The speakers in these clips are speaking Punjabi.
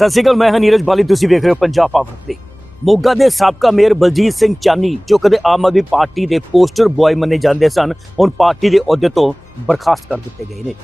ਸਤਿ ਸ਼੍ਰੀ ਅਕਾਲ, ਮੈਂ ਹਾਂ ਨੀਰਜ ਬਾਲੀ, ਤੁਸੀਂ ਵੇਖ ਰਹੇ ਹੋ ਪੰਜਾਬ ਪਾਵਰ ਤੇ ਮੋਗਾ ਦੇ ਸਾਬਕਾ ਮੇਅਰ ਬਲਜੀਤ ਸਿੰਘ ਚਾਨੀ, ਜੋ ਕਦੇ ਆਮ ਆਦਮੀ ਪਾਰਟੀ ਦੇ ਪੋਸਟਰ ਬॉय ਮੰਨੇ ਜਾਂਦੇ ਸਨ, ਹੁਣ ਪਾਰਟੀ ਦੇ ਅਹੁਦੇ ਤੋਂ ਬਰਖਾਸਤ ਕਰ ਦਿੱਤੇ ਗਏ ਨੇ।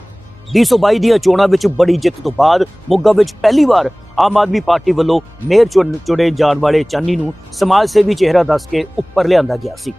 2022 ਦੀਆਂ ਚੋਣਾਂ ਵਿੱਚ ਬੜੀ ਜਿੱਤ ਤੋਂ ਬਾਅਦ ਮੋਗਾ ਵਿੱਚ ਪਹਿਲੀ ਵਾਰ ਆਮ ਆਦਮੀ ਪਾਰਟੀ ਵੱਲੋਂ ਮੇਅਰ ਚੁਣ- ਚੁਣੇ ਜਾਣ ਵਾਲੇ ਚਾਨੀ ਨੂੰ ਸਮਾਜ ਸੇਵੀ ਚਿਹਰਾ ਦੱਸ ਕੇ ਉੱਪਰ ਲਿਆਂਦਾ ਗਿਆ ਸੀ।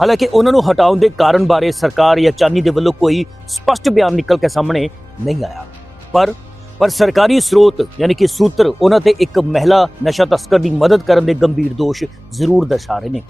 ਹਾਲਾਂਕਿ ਉਹਨਾਂ ਨੂੰ ਹਟਾਉਣ ਦੇ ਕਾਰਨ ਬਾਰੇ ਸਰਕਾਰ ਜਾਂ ਚਾਨੀ ਦੇ ਵੱਲੋਂ ਕੋਈ ਸਪਸ਼ਟ ਬਿਆਨ ਨਿਕਲ ਕੇ ਸਾਹਮਣੇ ਨਹੀਂ ਆਇਆ। ਪਰ ਪਰ ਸਰਕਾਰੀ ਸਰੋਤ, ਯਾਨੀ ਕਿ ਸੂਤਰ, ਉਹਨਾਂ ਤੇ ਇੱਕ ਮਹਿਲਾ ਨਸ਼ਾ ਤਸਕਰ ਦੀ ਮਦਦ ਕਰਨ ਦੇ ਗੰਭੀਰ ਦੋਸ਼ ਜ਼ਰੂਰ ਦਰਸਾ ਰਹੇ ਨੇ।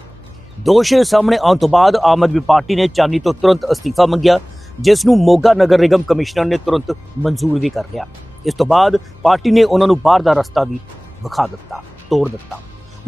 ਦੋਸ਼ ਸਾਹਮਣੇ ਆਉਣ ਤੋਂ ਬਾਅਦ ਆਮ ਆਦਮੀ ਪਾਰਟੀ ਨੇ ਚਾਨੀ ਤੋਂ ਤੁਰੰਤ ਅਸਤੀਫਾ ਮੰਗਿਆ, ਜਿਸ ਨੂੰ ਮੋਗਾ ਨਗਰ ਨਿਗਮ ਕਮਿਸ਼ਨਰ ਨੇ ਤੁਰੰਤ ਮਨਜ਼ੂਰ ਵੀ ਕਰ ਲਿਆ। ਇਸ ਤੋਂ ਬਾਅਦ ਪਾਰਟੀ ਨੇ ਉਹਨਾਂ ਨੂੰ ਬਾਹਰ ਦਾ ਰਸਤਾ ਵੀ ਵਿਖਾ ਦਿੱਤਾ, ਤੋੜ ਦਿੱਤਾ।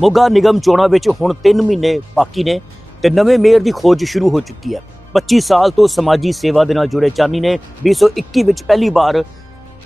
ਮੋਗਾ ਨਿਗਮ ਚੋਣਾਂ ਵਿੱਚ ਹੁਣ 3 ਮਹੀਨੇ ਬਾਕੀ ਨੇ ਤੇ ਨਵੇਂ ਮੇਅਰ ਦੀ ਖੋਜ ਸ਼ੁਰੂ ਹੋ ਚੁੱਕੀ ਹੈ। 25 ਸਾਲ ਤੋਂ ਸਮਾਜੀ ਸੇਵਾ ਦੇ ਨਾਲ ਜੁੜੇ ਚਾਨੀ ਨੇ 2021 ਵਿੱਚ ਪਹਿਲੀ ਵਾਰ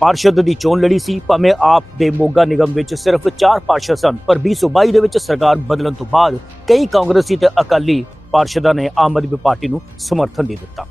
ਪਾਰਸ਼ਦ ਦੀ ਚੋਣ ਲੜੀ ਸੀ। ਭਾਵੇਂ ਆਪ ਦੇ ਮੋਗਾ ਨਿਗਮ ਵਿੱਚ ਸਿਰਫ 4 ਪਾਰਸ਼ਦ ਸਨ, ਪਰ 2022 ਦੇ ਵਿੱਚ ਸਰਕਾਰ ਬਦਲਣ ਤੋਂ ਬਾਅਦ ਕਈ ਕਾਂਗਰਸੀ ਤੇ ਅਕਾਲੀ ਪਾਰਸ਼ਦਾਂ ਨੇ ਆਮ ਆਦਮੀ ਪਾਰਟੀ ਨੂੰ ਸਮਰਥਨ ਦੇ ਦਿੱਤਾ।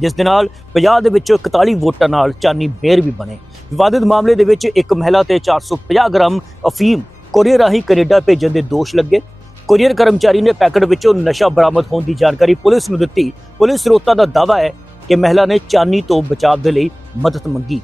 ਜਿਸ ਦੇ ਨਾਲ 50 ਦੇ ਵਿੱਚੋਂ 41 ਵੋਟਾਂ ਨਾਲ ਚਾਨੀ ਮੇਅਰ ਵੀ ਬਣੇ। ਵਿਵਾਦਿਤ ਮਾਮਲੇ ਦੇ ਵਿੱਚ ਇੱਕ ਮਹਿਲਾ ਤੇ 450 ਗ੍ਰਾਮ ਅਫੀਮ ਕੋਰੀਅਰ ਰਾਹੀਂ ਕੈਨੇਡਾ ਭੇਜਣ ਦੇ ਦੋਸ਼ ਲੱਗੇ। ਕੋਰੀਅਰ ਕਰਮਚਾਰੀ ਨੇ ਪੈਕਟ ਵਿੱਚੋਂ ਨਸ਼ਾ ਬਰਾਮਦ ਹੋਣ ਦੀ ਜਾਣਕਾਰੀ ਪੁਲਿਸ ਨੂੰ ਦਿੱਤੀ। ਪੁਲਿਸ ਸਰੋਤਾਂ ਦਾ ਦਾਅਵਾ ਹੈ ਕਿ ਮਹਿਲਾ ਨੇ ਚਾਨੀ ਤੋਂ ਬਚਾਅ ਦੇ ਲਈ ਮਦਦ ਮੰਗੀ।